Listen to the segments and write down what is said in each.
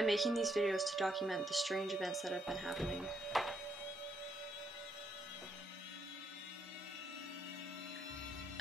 I'm making these videos to document the strange events that have been happening.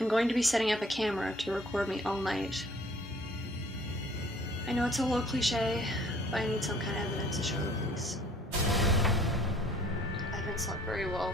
I'm going to be setting up a camera to record me all night. I know it's a little cliche, but I need some kind of evidence to show the police. I haven't slept very well.